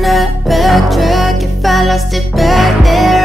not backtrack. If I lost it back there